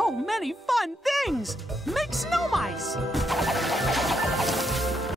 so many fun things! Makes no